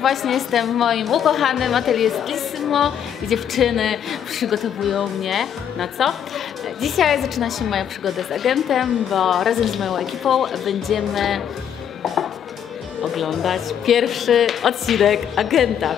Właśnie jestem w moim ukochanym atelier Stylissimo i dziewczyny przygotowują mnie na co? Dzisiaj zaczyna się moja przygoda z agentem, bo razem z moją ekipą będziemy oglądać pierwszy odcinek agenta.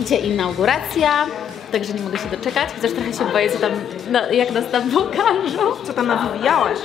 Dzisiaj inauguracja, także nie mogę się doczekać, chociaż trochę się boję, co tam, no, jak nas tam pokażą, Co tam nawywijałaś?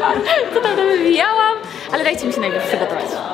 co tam wywijałam, ale dajcie mi się najpierw przygotować.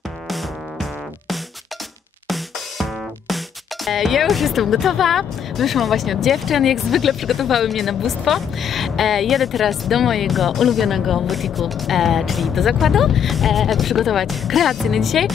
Ja już jestem gotowa. Wyszłam właśnie od dziewczyn. Jak zwykle przygotowały mnie na bóstwo. E, Jedę teraz do mojego ulubionego butiku, e, czyli do zakładu, e, przygotować kreację na dzisiaj.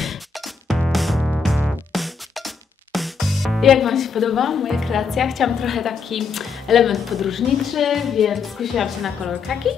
Jak Wam się podoba moja kreacja? Chciałam trochę taki element podróżniczy, więc skusiłam się na kolor kaki.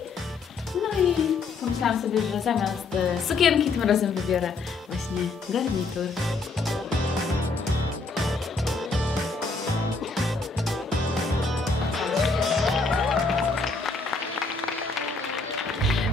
No i pomyślałam sobie, że zamiast e, sukienki tym razem wybiorę właśnie garnitur.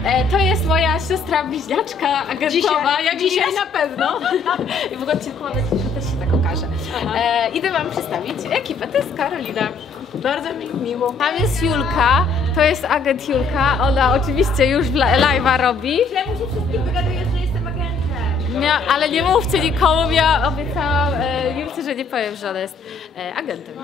E, to jest moja siostra bliźniaczka agentowa, Dzisiaj- jak dzisiaj widać. na pewno. I w ogóle odcinku mam nadzieję, że też się tak okaże. E, idę Wam przedstawić ekipę, to jest Karolina. Bardzo mi miło. Tam jest Julka, to jest agent Julka, ona oczywiście już live'a robi. Czemu się wszystkim wygadujesz, że jestem agentem? Mia, ale nie mówcie nikomu, ja obiecałam e, Julce, że nie powiem, że ona jest e, agentem.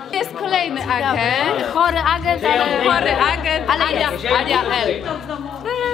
Jest kolejny agent, chory agent, ale chory agent, ale Ania, Ania L.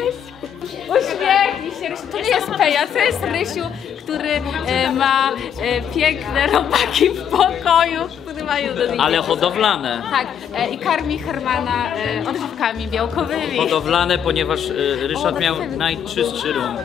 Cześć! Uśmiechnij się, Rysiu. To nie jest Peja, to jest Rysiu, który e, ma e, piękne robaki w pokoju, które mają do niej. Ale hodowlane. Tak, e, i karmi Hermana e, odżywkami białkowymi. Hodowlane, ponieważ y, Ryszard O, miał tak. najczystszy rum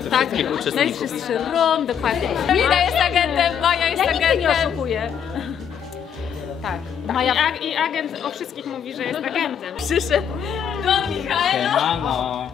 ze Tak, wszystkich uczestników. najczystszy rum, dokładnie. Lina jest agentem, Maja jest Ja nigdy nie agentem. oszukuję. Tak, Maja I, ag- I agent o wszystkich mówi, że jest agentem. przyszedł. Don Michaelo.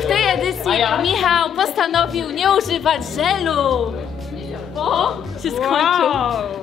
W tej edycji Michał postanowił nie używać żelu. Bo się skończył.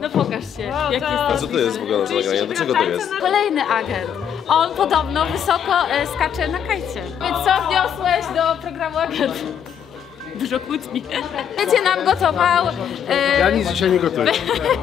No pokaż się, Wow, jaki to- jest Co to jest w ogóle za nagranie? Do czego to jest? Kolejny agent. On podobno wysoko e, skacze na kajcie. Więc co wniosłeś do programu agent? Dużo kłótni. Będzie nam gotował. E, Ja nic dzisiaj nie gotuję.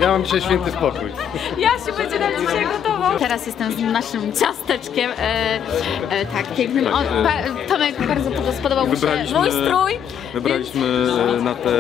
Ja mam dzisiaj święty spokój. Jasiu będzie nam dzisiaj gotował. Teraz jestem z naszym ciasteczkiem, e, e, tak, pięknym. O, ba, Tomek bardzo pod- spodobał mu się Wybraliśmy- mój strój. Wybraliśmy e, na tę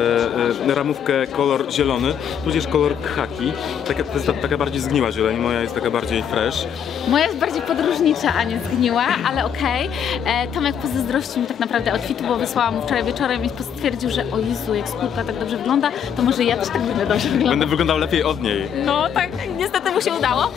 e, ramówkę kolor zielony, tudzież kolor khaki. Taka, to jest ta, taka bardziej zgniła zieleń, moja jest taka bardziej fresh. Moja jest bardziej podróżnicza, a nie zgniła, ale okej. E, Tomek pozazdrościł mi tak naprawdę outfitu, bo wysłałam mu wczoraj wieczorem i stwierdził, że o Jezu, jak skórka tak dobrze wygląda, to może ja też tak będę dobrze wyglądać. Będę wyglądał lepiej od niej. No tak, niestety mu się udało.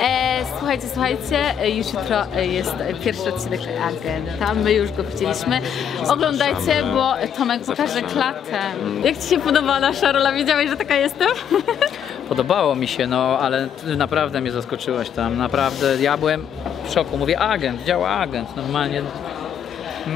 E, słuchajcie, słuchajcie, e, już jutro e, jest pierwszy odcinek Agenta. My już go widzieliśmy. Oglądajcie, bo Tomek pokaże klatę. Jak Ci się podoba nasza rola? Wiedziałeś, że taka jestem? Podobało mi się, no ale naprawdę mnie zaskoczyłaś tam. Naprawdę, ja byłem w szoku. Mówię, agent, działa agent. Normalnie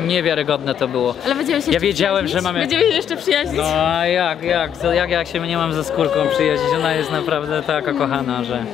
niewiarygodne to było. Ale będziemy się Ja wiedziałem, przyjaźnić? że mamy- Będziemy się jeszcze przyjaźnić? No a jak, jak, jak, jak się nie mam ze skórką przyjaźnić? Ona jest naprawdę taka kochana, że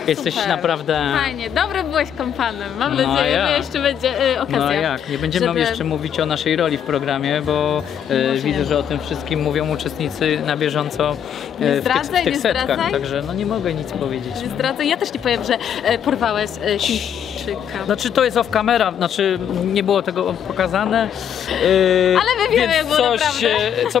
jesteś Super. naprawdę... Fajnie, dobry byłeś kompanem. Mam No, nadzieję, ja. że jeszcze będzie y, okazja. No jak? Nie będziemy żeby- jeszcze mówić o naszej roli w programie, bo e, widzę, że o tym wszystkim mówią uczestnicy na bieżąco e, Nie w tych, zdradzaj, w tych nie setkach, zdradzaj. także no nie mogę nic powiedzieć. Nie zdradzę. Ja też nie powiem, że e, porwałeś e, Chińczyka. Znaczy to jest off camera, znaczy nie było tego pokazane. e, Ale my wiemy, więc było coś, naprawdę. co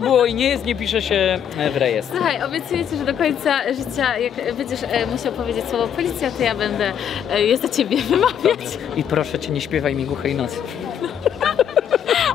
było i nie jest, nie pisze się w rejestr. Słuchaj, obiecuję Ci, że do końca życia, jak będziesz e, musiał powiedzieć słowo policja, to ja będę e, je za Ciebie wymawiać. I proszę cię, nie śpiewaj mi głuchej nocy.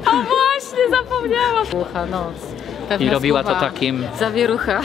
O właśnie, zapomniałam. Głucha noc. I robiła to takim Zawierucha.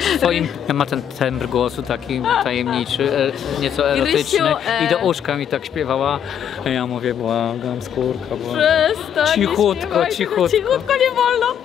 Twoim ma ten tembr głosu taki tajemniczy, e, nieco erotyczny e- i do uszka mi tak śpiewała. A ja mówię, błagam, skórka, błagam. Przestań, Cichutko, cichutko. Cichutko, nie wolno.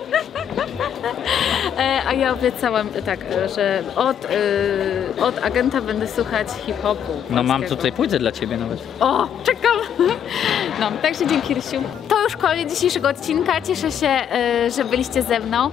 E, A ja obiecałam tak, że od, e, od agenta będę słuchać hip-hopu. No mam tutaj płytę dla ciebie nawet. O, czekam! No, także dzięki Rysiu. To już koniec dzisiejszego odcinka. Cieszę się, że byliście ze mną.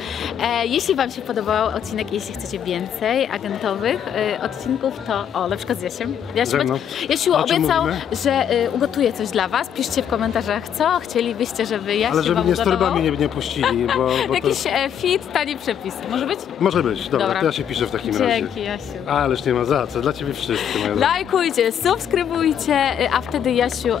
Jeśli Wam się podobał odcinek jeśli chcecie chcielibyście więcej agentowych y, odcinków, to o, na przykład z Jasiem. Jasiu, Ze mną. Jasiu O czym obiecał, mówimy? że y, ugotuje coś dla was. Piszcie w komentarzach, co chcielibyście, żeby Jasiu Ale żeby wam mnie z ugotował. torbami nie, nie puścili, bo, bo to Jakiś e, fit, tani przepis. Może być? może być. Dobra, Dobra. to ja się piszę w takim razie. Dzięki, Jasiu. Ależ nie ma za co, dla ciebie wszyscy. Moja droga. Lajkujcie, subskrybujcie, y, a wtedy Jasiu y,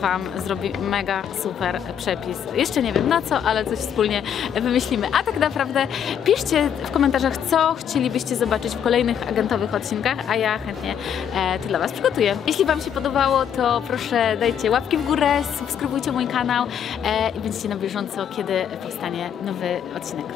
Wam zrobi mega super przepis. Jeszcze nie wiem na co, ale coś wspólnie wymyślimy. A tak naprawdę piszcie w komentarzach, co chcielibyście zobaczyć w kolejnych agentowych odcinkach, a ja chętnie e, to dla Was przygotuję. Jeśli Wam się podobało, to proszę dajcie łapki w górę, subskrybujcie mój kanał e, i będziecie na bieżąco, kiedy powstanie nowy odcinek.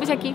Buziaki!